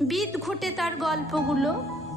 বিদ ঘটে তার গল্পগুলো।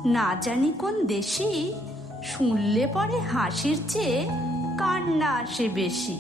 না জানি কোন দেশি, শুনলে পরে হাসির চেয়ে কান্না আসে বেশি।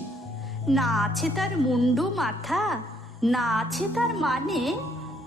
না আছে তার মুন্ডু মাথা, না আছে তার মানে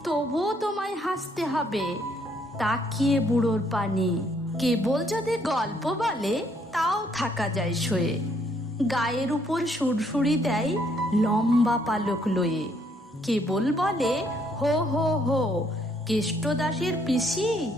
তবুও তোমায় হাসতে হবে। তাকিয়ে বুড়োর পানে, কেবল যদি গল্প বলে, তাও থাকা যায় শোয়ে গায়ের উপর সুরসুরি দেয় লম্বা পালক লয়ে। কেবল বলে, হো হো হো কেষ্টদাসের পিসি?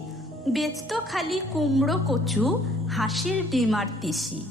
বেচত খালি কুমড়ো, কচু, হাঁসের ডিমার তিসি।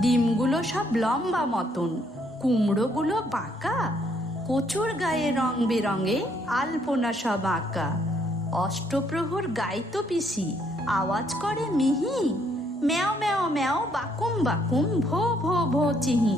ডিমগুলো সব লম্বা মতন, কুমড়োগুলো বাঁকা কচুর গায়ে রং বেরঙে, আলপনা সব আঁকা। অষ্টপ্রহর গাইতো পিসি, আওয়াজ করে মিহি। ম্যাও ম্যাও ম্যাও, বাকুম বাকুম, ভো ভো ভো, চিহি।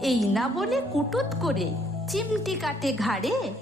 এই না বলে কুটুত করে চিমটি কাটে ঘাড়ে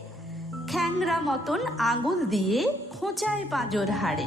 খ্যাংরা মতন আঙুল দিয়ে খোঁচায় পাঁজর হাড়ে।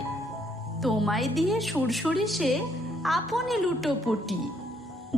তোমায় দিয়ে সুরসুরি সে আপনি লুটোপুটি।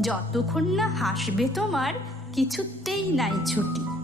যতক্ষণ না হাসবে তোমার, কিছুতেই নাই ছুটি।